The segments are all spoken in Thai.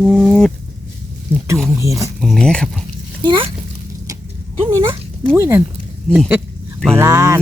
พูดจูมเห็นตรงนี้ครับ นี่นะจุ่มนี่นะอุ้ยนั่นนี่บาลาน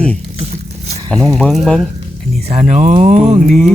อันน้องเบิ้งเบิ้งอันนี้สาวน้องนี่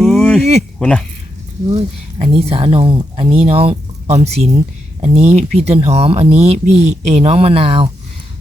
นี่คุณนะอันนี้สาวน้องอันนี้น้องออมสิน อันนี้พี่ต้นหอม อันนี้พี่เอน้องมะนาว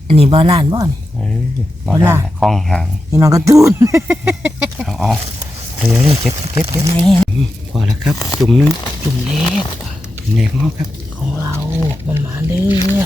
อันนี้บาลานบ่นี่เออเอาล่ะคล้องหางนี่น้องกระตูนเอาเอาเดี๋ยวเดี๋ยวเก็บเก็บเก็บไหนพอแล้วครับ จุ่มนึงจุ่มเล็ก ในของเขาครับของเรา มันมาเด้อ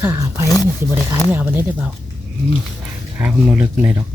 ถ้าหาไผ่สิบริขายยาววันนี้ได้เปล่าอืมขาคุณมาเลิกในดอก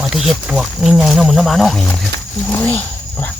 ว่าที่เห็ดปวกง่ายๆเนาะเหมือนน้ำบาเนาะนี่ครับอุ้ยเอาล่ะ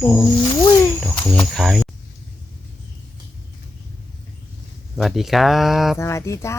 โอ้ยดอกใหญ่ขายสวัสดีครับ สวัสดีจ้า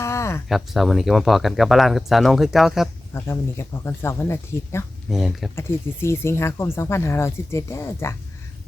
ครับสาววันนี้ก็มาพอกันกับบ้านกับสาวนงคือเก้าครับ พบกันวันนี้ก็พอกันสองวันอาทิตย์เนาะนี่ครับอาทิตย์ที่4สิงหาคม2517เด้อจ้ะ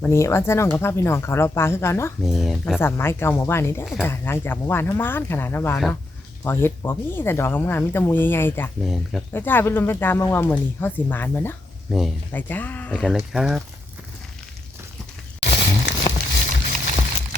วันนี้วันจะน้องกับพ่อพี่น้องเขาเราปลาคือกันเนาะนี่คมารับ สับไม้เก่าหมู่บ้านนี้เด้อจ้ะหลังจากหมู่บ้านทำมานขนาดน้ำบาครัเนาะบพอเฮ็ดปวกนี่แต่ดอกงามๆมีแตะมูใหญ่ๆจ้ะนี่ครับไปจ้าไปลุ้นไปตามเมื่อวานมื้อนี้เฮาสิหมานมาเนาะนี่ไปจ้า ไปกันเลยครับ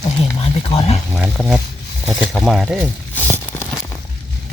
โอเคหมานไปก่อนนะหมานก่อนครับพอจะเข้ามาเด้อ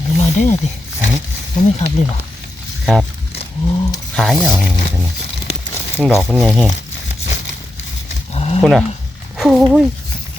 เดี๋ยวมาเด้อดิเอ้ยมันไม่ขับเลยเหรอ ครับโอ้ขายอย่างไรกันนี่ซึ่งดอกเป็นไงเฮ้คุณอะโอ้ย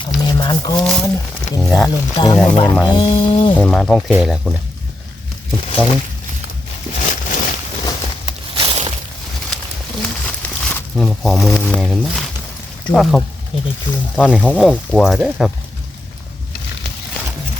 เอาแม่หมานก่อนเห็นนี่ตาละหล่นตานี่ละหมู่บ้านแม่หมานเด้อไอ้หมานท้องเทแหละคุณอะตอนนี้นี่มาขอมือไงกันบ้างจูมว่าเขาไม่ได้จูมตอนนี้ห้องโมงกว่าเด้อครับ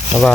แล้วก็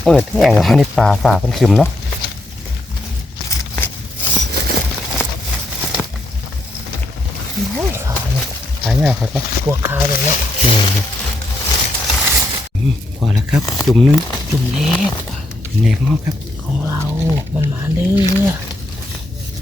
เมื่อที่แองกับในป่าฝ่าเป็นคืมเนาะ โอ้ยขาเนี่ยขายยากครับเนาะปวดขาเลยเนาะนี่อืมพอแล้วครับ จุ่มหนึงจุ่มเล็กในของเขาครับ ของเรา มันมาเด้อ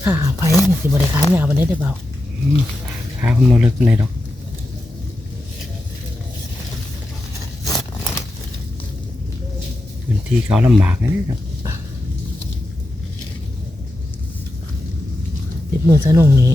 ถ้าหาไผ่สิบริขายยาววันนี้ได้เปล่าอืมขาคุณมาเลิกในดอกพื้นที่เขาลำบากนะเนี่ยครับติดมือสนุงนี้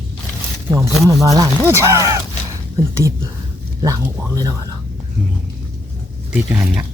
ยอมผมมันมาล้านเด้อจ้ะมันติดหลังออกเลยเนาะเนาะติดอยู่หันละ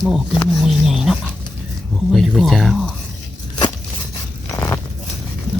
โบกเป็นงูใหญ่ๆเนาะ โอ้ไปอยู่จ้า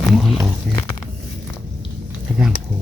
มีคนออกเลยกำลังโผล่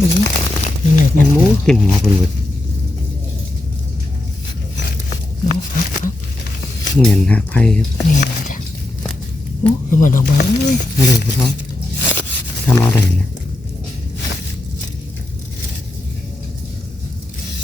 นี่นี่ไงยักันนหมูกินหัวเป็นหมดเงินหักไพ่ครับนี่จ้ะโอ้ยเหมือนดอกไม้เอ้ยไม่ได้ครับน้องทำเอาได้นะ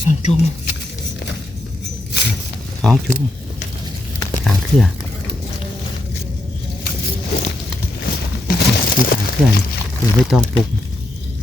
มันจุ่มสองจุ่มกลางเครือนี่กลางเครือนี่เออไม่ต้องปรุง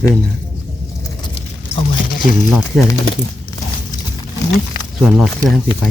เลยนะ เอาไว้กันกินหลอดเครือได้ไหมพี่อุ้ยส่วนหลอดเครือทั้งสีไฟ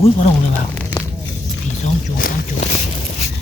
อุ้ยพอลงเลยเปล่าผีสองจูบสามจูบ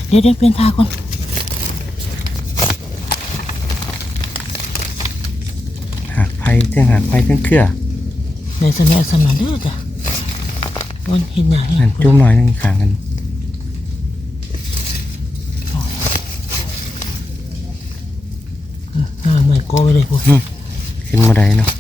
เดี๋ยวเดี๋ยวเปลี่ยนท่าก่อนหักไผ่เส้นหักไผ่เส้นเครือในสมัยสมัยเด้อจ้ะวันเห็นอย่างนี้นั่นจุ่มหน่อยนึงขางกัน อ่า เหมือนโก้ไปเลยพวกขึ้นมาได้เนาะ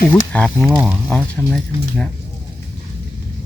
อุ้ยขาเป็นงออ๋อทำไรทำนะ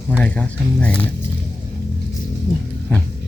มาได้ก็ทำไรนะ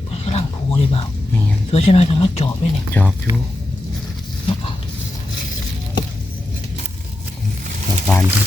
มันกำลังโผล่เลยเปล่านี่ยังสวยจังเลยทำมาจอบด้วยเนี่ยจอบจูดอกบานดิ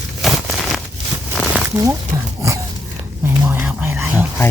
โอ้ไม่น้อยเอาไปไรหักไผ่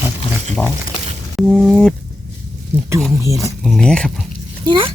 หักอะไรบ้างพูด จูมเห็น ตรงนี้ ครับ นี่นะ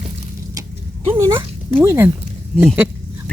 จุ่มนี่นะอุ้ยนั่นนี่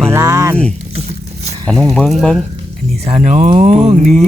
บาลานอันน้องเบิ้งเบิ้งอันนี้สาวน้องนี่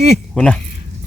นี่คุณน่ะ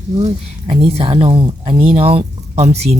เอ้ยอันนี้สาวนง อันนี้น้องออมสิน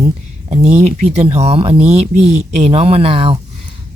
อันนี้พี่ต้นหอม อันนี้พี่เอน้องมะนาว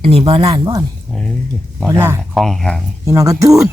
อันนี้บ้าล้านบ่เนี่ยเอ้ยเอาล่ะข้องหาง นี่น้องการะตูน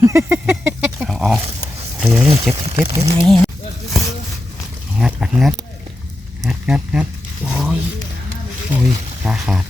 เอาเอาเร็วเร็วเจ็บเจ็บเจ็บไงงัดงัดงัดงัดงัดงัดโอ้ยโอ้ยขาขาด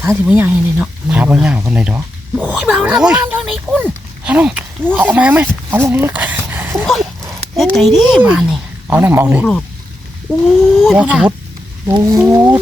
ท้าสิบ่ยังเห็นเลยเนาะขาบ่ยาวคนไหนดอกโอ้ยเบาล้านล้านทางไหนพุ่นเอาลงเอาออกมาไหมเอาลงเลยโอ้ยเด็ดใจดิบ้านนี่เอาน้ำเอาเลยโลดโอ้ยว่าพุ่นสน่ะมุดโอ้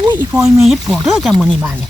โอ้ยอีพลอยเมย์ปวดเด้อจำมือนี่บ้านนี่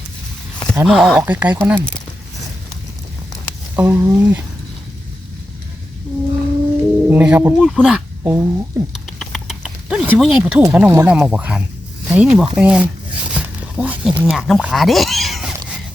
เอาน้องเอาออกไกลๆกว่านั้นเอ้ยนี่ครับพุ่นโอ้ยพุ่นอะโอ้ยต้นนี้สิบ่ใหญ่ปะถูกถ้าน้องมาน้ำเอาบ่คันไหนนี่บ่แม่น โอ้ยอย่าไปหยาดน้ำขาเด้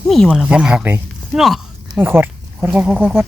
มีวันละแย้มหักเลยเนาะมันขวดขวดขวดขวดขวดขวด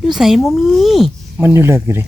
อยู่ใส่บ่มี มันอยู่เลิกอยู่ดิ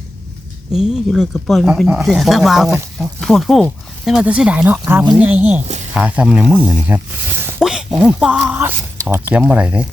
เอ๊ะอยู่เลยก็ปล่อยมันเป็นอาเสืออาตะบาวเอไปเอาโผดโผแต่ว่าจะเสียดายเนาะขาเพิ่นใหญ่แฮะขาซ้ำในมือนี่ครับโอ้ยปอดถอดเยี่ยมอะไรเลย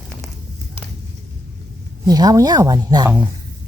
นี่ขาบ่ยาวบ่นี่น่ะเ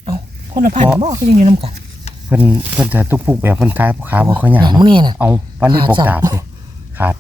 อาคนละพันบ่ก็ยังอยู่นํกันเพิ่นเพิ่นจะตุกปุกแบบเพิ่นคล้ายขาบ่ค่อยหยาหเนาะมื้อนี้น่ะเอาวันนี้ขาดปกซ้ำดาบเลยขาด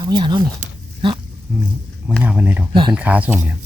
ขาบ่ยาวเนาะนี่อืมบ่ยาวปานดอกเพิ่นขาส่งแบบ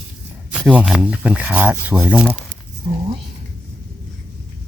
คือว่าหันเพิ่นขาสวยลงเนาะโอ้ย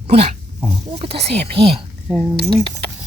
พุ่นน่ะอ๋อโอ้เป็นตาแสบแฮง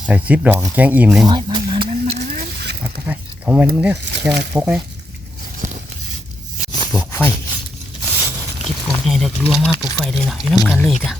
ใส่ซิปดอกแจ้งอิ่มเลยโอ้ยมันมันมันมาไปไปผมไว้มันเด้อแค่พกไว้ปลวกไฟเก็บพวกใหญ่เด็กรัวมากปลุกไฟได้หน่อยอยู่นํกันเลยจ้ะ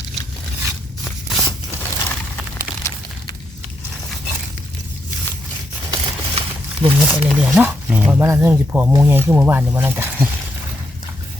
เล่นกันไปเรื่อยๆเนาะนี่พอมาแล้วเรื่องสิพอหมูใหญ่ขึ้นเมื่อวานนี่บ่นั่นจ้ะ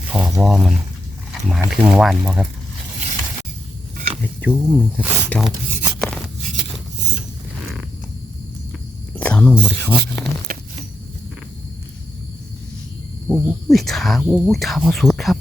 พอบ่มันหมานคือเมื่อวานบ่ครับไปจู้มันจะเจ้าสาวหนุ่มบริเขาโอ้ยขาโอ้ยขามาสุดครับ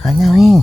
ขาเงาเอง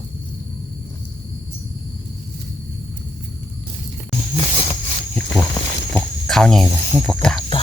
เห็ดปวกปวกขาวใหญ่เลยไม่ปวกตาบ ตาบ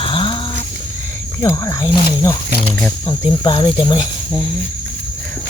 พี่น้องหลายเนาะมื้อนี้เนาะนี่ครับต้องเต็มปลาเลยแต่มื้อนี้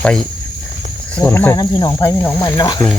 ไปส่ส่ววนนมาเคยน้ำพี่น้องไปพี่น้องมันเนาะนี่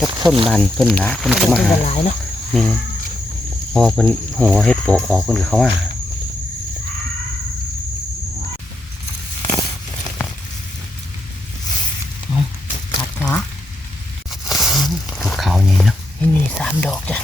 กับส้นบันเพิ่นนะเพิ่นเป็ก็นมาหาหลายเนาะนี่พอเป็นหัวเฮ็ดโปกออกเพิ่นก็เขาว่าขาดขาตัวขาวใหญ่เนาะเห็นมีสามดอกจ้ะ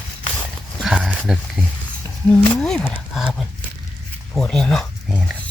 ขาเลิกสิเฮ้ยบ่ล่ะ ขาเพิ่นปวดแฮงเนาะนี่ครับ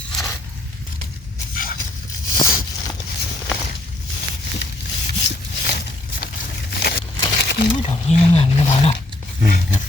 โอ้ยดอกนี้งามๆนะบ่าวเนาะนี่ครับ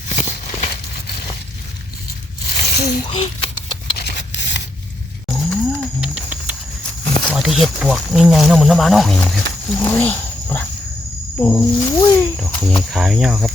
โอ้ยอืมพอที่เฮ็ดปวกใหญ่ๆเนาะเหมือนเนาะบ่าวเนาะนี่ครับโอ้ยบ่ล่ะโอ้ยดอกใหญ่ขายาวครับ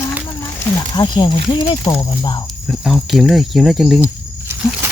น้ำมันนะนี่ล่ะ ขาแข็งมันคืออยู่ในโตมันเบาเพิ่นเอากิมเลยกิมเลยจังดึง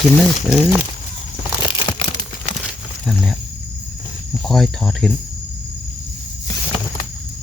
กิมเลยเออนั่นแหละมันค่อยถอดขึ้น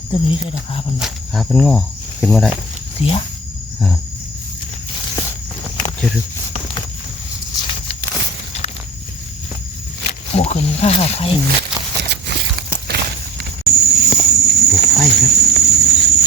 ต้นนี้เคยราคาเพิ่นบ่ขาเพิ่นงอขึ้นมาได้เสียอ่าจะรึกบ่ขึ้นค่าหาใครปลูกไฟครับ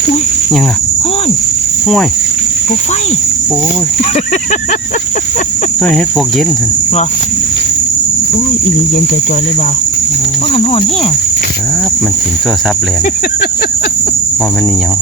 อุ้ยยังล่ะฮ้อน ห้วยปลุกไฟโอ้ยตัวนี้เฮ็ดปวกเย็นสิเหรอโอ้ยอีหลีเย็นจ่อยๆเลยเบาบ่หันฮ้อนแฮงครับมันสินตัวซับแลนมองมันนี่ยัง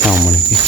เอามันนี่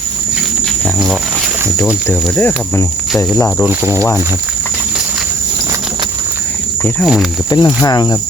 ยางเลาะให้โดนเตือไปเด้อครับมันนี่ใส่เวลาโดนกงว่านครับ เทท่ามันก็เป็นห่างครับ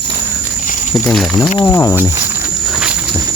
เป็นยังไงเนาะมันนี่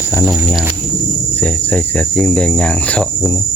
สาหนงยางใส่ใส่เสื้อสีแดงยางเสาะคุณเนาะ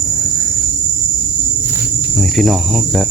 นี่พี่น้องเขาก็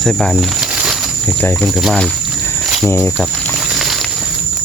ใส่บานไกลๆเพิ่นกับบ้านนี่กับ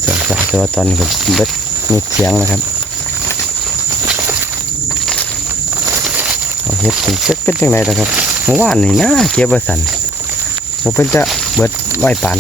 จังหวะแต่ว่าตอนนี้ก็เบิดมีเสียงแล้วครับเอาเฮ็ดเป็นจักเป็นจังไดล่ะครับเมื่อวานนี่นะเก็บไว้สั่นบ่เป็นจะเบิดไว้ปัน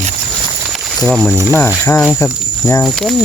แต่ว่ามื้อนี้มาห่างครับยางก้น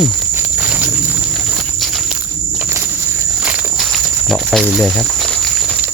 เลาะไปเลยครับ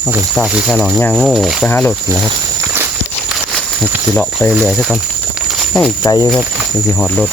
มาถึงซากพี่ข้าน้องยางโง่ไปหาหลดนะครับจะเลาะไปเรื่อยซะก่อนให้ไกลอยู่ครับเป็นสีหอดรถ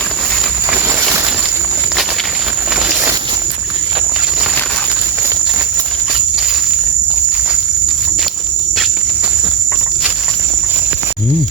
อืม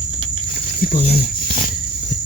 นี่ปลูกยังไง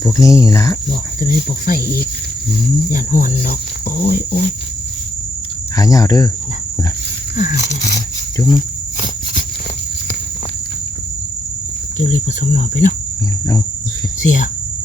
พว กนี้นะบอกจะไม่ปลูกไฟอีกอืมยานหอนดอก โอ้ยโอ้ยหาเหยาวเด้อคุณนะอาหารเนี่ยจุ๊บมึงเกี่ยวเลยผสมหน่อยไปเนาะแม่นเอาโอเคเสีย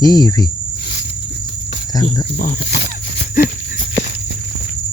ยี่พี่สร้างพี่เด้อบอกเถอะ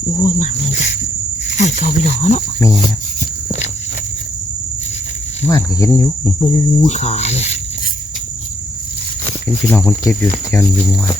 โอ้ยหมาแมงจ้ะหอยเกาไปหนอเนาะแม่ครับว่านก็เห็นอยู่นี่โอ้ยขาเนี่ย เห็นพี่น้องคนเก็บอยู่แถวนี้อยู่เมื่อวาน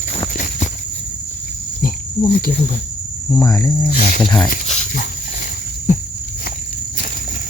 นี่ว่ามันเกี่ยวกันเพิ่นเมื่อมาแล้วหาเป็นหาย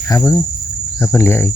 หาเบิ้งถ้าเพิ่นเหลืออีก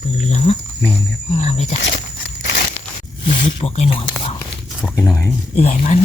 เป็นเหลืองเนาะแม่นครับงามเลยจ้ะนี่ให้ปลวกไอ้หน่อยเปล่าบอกไปหน่อยเอื่อยมัน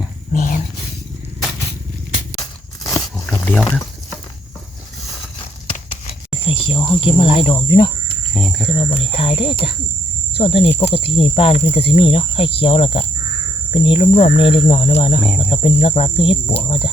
มาแมนบอกดอกเดียวครับไข่เขียวเขาเก็บมาหลายดอกอยู่เนาะแม่นครับจะมาบริทายได้อจ้ะ ส่วนตัวนี้ปกตินี่ป้านี่เป็นกระสิมีเนาะไข่เขียวแล้วก็เป็นเห็ดรวมๆในเล็กน้อยนะบ้านเนาะแล้วก็เป็นหลักๆคือเห็ดปวกมาจ้ะ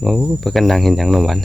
โอ้โหประกันดังเห็นอย่างนวัน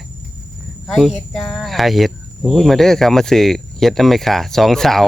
ไข่เห็ดจ้าหาเห็ดโอ้ยมาเด้อครับมาซื้อเห็ดน้ำไม่ขาสองสาว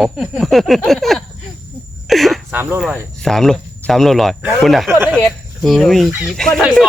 สามโลร้อยสามโลสามโลลอยคุณอะคนเห็ดอุ้ยคนเห็ดโ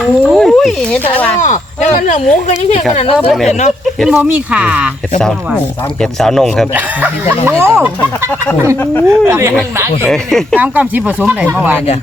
อ้ยเห็ดอะไรแล้วมันเหลือหมูกันยังเพียงขนาดนั้นครับเห็ดเนาะเห็ดมันบ่มีขาเห็ดสาวเห็ดสาวนงครับโอ้ตามกำสิผสมได้เมื่อวานนี่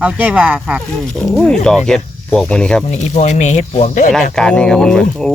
เอาใจว่าค่ะคืออุ้ยดอกเห็ดปวกมือนี้ครับมันอีพอยเมย์เห็ดปวกเด้อร่างการนี่ครับคุณผู้ชมโอ้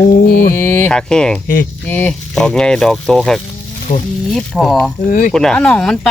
ยคักแห้งเอ๊ะดอกใหญ่ดอกโตครับอีพอคุณอะเอาน้องมันไป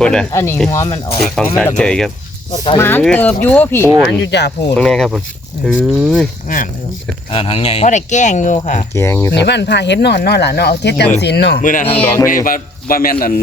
คุณอะอันนี้หัวมันออกสีของสาเจยครับ หมานเติบอยู่พี่พูอ่านนอยู่จ้าพูดตรงนี้ครับคุณเอ้ยงามอ่าทางใหญ่เพราะได้แกล้งอยู่ค่ะแกงอยู่คนี่รับบ้านพาเฮ็ดนอนเนอนล่ะเนาะเอาเฮ็ดจำศีลเนาะมื่อหน้าทางดอกไงว่าว่าแม่นอัน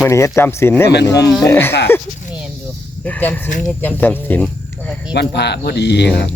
มื่อนี้เฮ็ดจำศีลเนี่ยแม่มันนนี้หอมหอมค่ะเมียนอยู่เฮ็ดจำศีลเฮ็ดจำศีลจำศีลปกติวันพระพอดี ครับ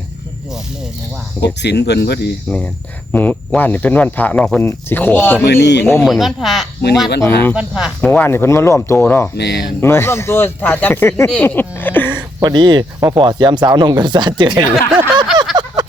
สุดยอดเลยเมื่อวานครบศีลเพิ่นพอดี แม่นหมู่ว่านนี่เป็นวันพระเนาะเพิ่นสิโขกเนาะ มื้อนี้โอ้มื้อนี้วันพระมื้อนี้วันพระ วันพระเมื่อวานนี่เพิ่นมาร่วมตัวเนาะแม่นเมื่อรวมตัวถ้าจำศีลดิพอดีมาพอเสียมสาวนงกับสาเจย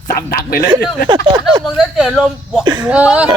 สามดักไปเลยน้องมึงได้เจอลมบวกหนู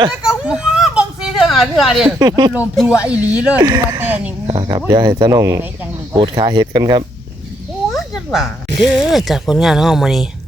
แล้วก็หัวบังซีเด้อหาพี่หาดิมันลมพัวไอีหลีเลยพัวแต่นี่อ่าครับเดี๋ยวให้สาวนงไหนจังเลยโกดขาเฮ็ดกันครับ หัวจังหว่าเด้อจากผลงานของเฮามื้อนี้ห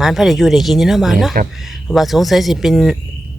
มานพาได้อยู่ได้กินอยู่เนาะบ้านเนาะครับเพราะว่าสงสัยสิเป็น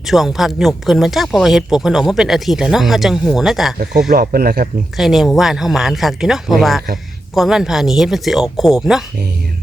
ช่วงพักหยกเพิ่นมาจากเพราะว่าเฮ็ดปวกเพิ่นออกมาเป็นอาทิตย์แล้วเนาะอืมเฮาจังหูนะจ้ะจะครบรอบเพิ่นแล้วครับนี่ใครแน่หมู่บ้านเฮาหมานคักอยู่เนาะเพราะว่าแม่นครับก่อนวันพานี่เฮ็ดมันสิออกโขบเนาะแม่น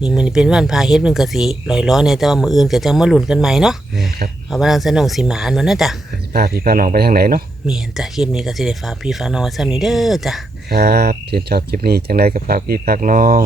นี่มันเป็นวันพาเฮ็ดมันก็สิลอยล้อเนี่ยแต่ว่ามื้ออื่นก็จะมาลุ้นกันใหม่เนาะแม่นครับเพราะว่าทางสนองสิหมานมันนะจ้ะพาพี่พาน้องไปทางไหนเนาะแม่นจ้ะคลิปนี้ก็สิได้ฝากพี่ฝากน้องไว้ซ้ำนี้เด้อจ้ะครับถ้าชอบคลิปนี้จังไดก็ฝากพี่ฝากน้อง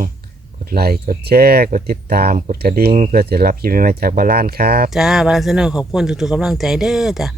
กดไลค์กดแชร์กดติดตามกดกระดิ่งเพื่อจะรับคลิปใหม่ๆจากบาลานครับจ้าบางสนองขอบคุณทุกๆกำลังใจเด้อจ้ะ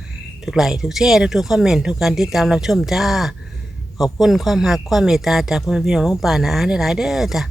ทุกไลค์ทุกแชร์ทุกๆคอมเมนต์ทุกการติดตามรับชมจ้า ขอบคุณความรักความเมตตาจากพ่อแม่พี่น้องลุงป่านะหลายๆเด้อจ้ะ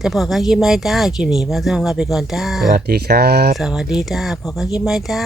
จะพอกันคลิปใหม่จ้าคลิปนี้บางสนองลาไปก่อนจ้า สวัสดีครับ สวัสดีจ้าพอกันคลิปใหม่จ้า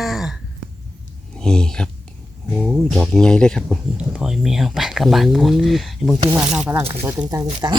นี่ครับโอ้ยดอกใหญ่เลยครับผม พอยเมียเอาไปกลับบ้านพูดบางทีมาเรากำลังขับรถตึงตังตึงตัง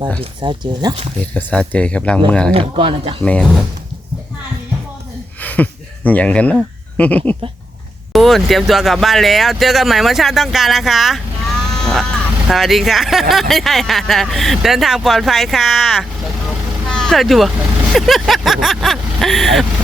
บ้านดิซาเจอเนาะเฮ็ดภาษาเจยครับล่างเมืองครับก่อนนะจ๊ะแมนครับอย่างนั้นเนาะคุณเตรียมตัวกลับบ้านแล้ว เจอกันใหม่เมื่อชาติต้องการนะคะสวัสดีค่ะไม่ใช่ค่ะเดินทางปลอดภัยค่ะเธออยู่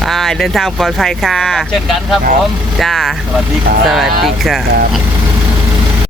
ไปเดินทางปลอดภัยค่ะ เช่นกันครับผม จ้า สวัสดีครับ สวัสดีค่ะ